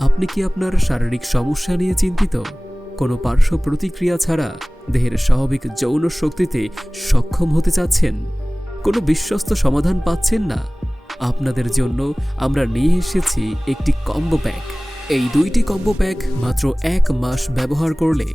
আপনি কি আপনার শারীরিক সমস্যা নিয়ে চিন্তিত? কোনো পার্শ্ব প্রতিক্রিয়া ছাড়া দেহের স্বাভাবিক যৌন শক্তিতে সক্ষম হতে চাচ্ছেন? কোনো বিশ্বস্ত সমাধান পাচ্ছেন না? আপনাদের জন্য আমরা নিয়ে এসেছি একটি কম্বো প্যাক। এই দুইটি কম্বো প্যাক মাত্র এক মাস ব্যবহার করলে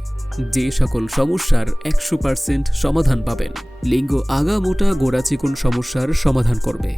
যে সকল সমস্যার একশো পার্সেন্ট সমাধান পাবেন। লিঙ্গ আগা মোটা গোড়া চিকন সমস্যার সমাধান করবে।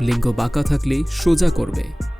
লিঙ্গ বাঁকা থাকলে সোজা করবে।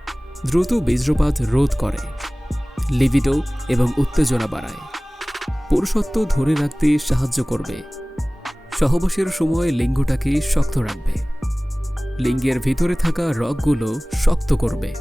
দ্রুত বীজ্রপাত রোধ করে লিভিডো এবং উত্তেজনা বাড়ায়। পুরুষত্ব ধরে রাখতে সাহায্য করবে। সহবাসের সময় লিঙ্গটাকে শক্ত রাখবে। লিঙ্গের ভিতরে থাকা রগগুলো শক্ত করবে।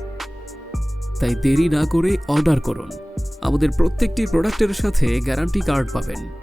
তাই দেরি না করে অর্ডার করুন। আমাদের প্রত্যেকটি প্রোডাক্টের সাথে গ্যারান্টি কার্ড পাবেন।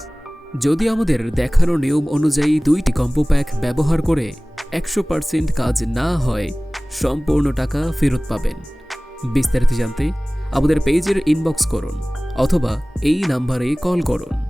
যদি আমাদের দেখানো নিয়ম অনুযায়ী দুইটি কম্পো প্যাক ব্যবহার করে একশো পার্সেন্ট কাজ না হয়, সম্পূর্ণ টাকা ফেরত পাবেন। বিস্তারিত জানতে আমাদের পেজের ইনবক্স করুন অথবা এই নাম্বারে কল করুন।